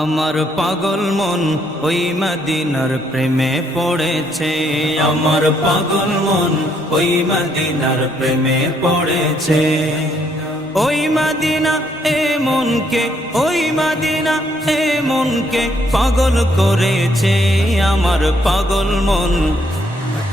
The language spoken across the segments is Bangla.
আমার পাগল মন ওই মদিনার প্রেমে পড়েছে। আমার পাগল মন ওই মদিনার প্রেমে পড়েছে। ওই মদিনা এ মনকে, ওই মদিনা এ মনকে পাগল করেছে। আমার পাগল মন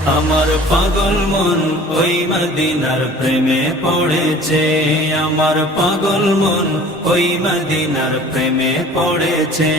আমার পাগল মন ওই মদিনার প্রেমে পড়েছে। আমার পাগল মন ওই মদিনার প্রেমে পড়েছে।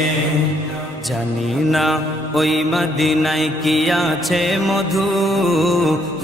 জানি না ওই মদিনায় কি আছে মধু।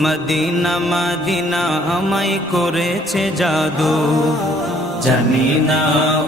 মদিনা মদিনা আমায় করেছে জাদু। জানি না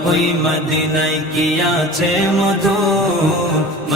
ওই মদিনায় কি আছে মধু।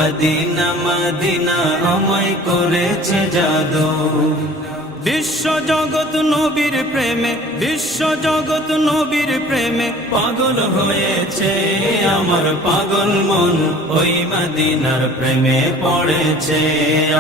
মদিনা মদিনা আমায় করেছে জাদু। বিশ্ব জগৎ নবীর প্রেমে, বিশ্ব জগৎ নবীর প্রেমে পাগল হয়েছে আমার পাগল মন। ওই মদিনার প্রেমে পড়েছে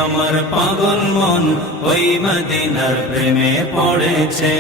আমার পাগল মন। ওই মদিনার প্রেমে পড়েছে।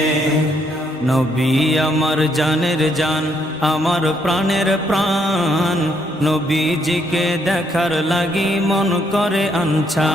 নবী আমার জানের জান, আমার প্রাণের প্রাণ। নবীজিকে দেখার লাগি মন করে আনছা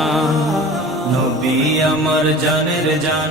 নবী আমার জানের জান,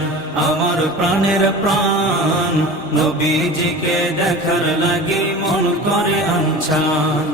আমার প্রাণের প্রাণ। নবীজিকে দেখার লাগি মন করে আনছান।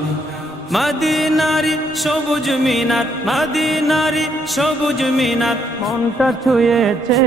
মাদিনারি সবুজ মিনার, মাদিনারি সবুজ মিনার। মনটা ছুঁয়েছে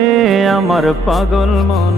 আমার পাগল মন।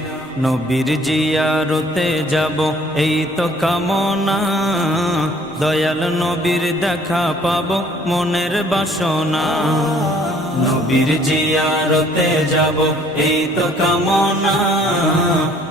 নবীর জিয়ারতে যাব, এই তো কামনা। দয়াল নবীর দেখা পাব মনের বাসনা। নবীর জিয়ারতে যাব, এই তো কামনা।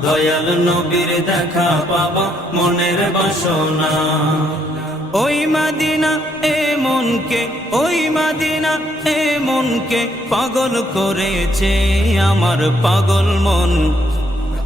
দয়াল নবীর দেখা পাব মনের বাসনা। ওই মাদিনা এ মনকে, ওই মাদিনা এ মনকে পাগল করেছে আমার পাগল মন।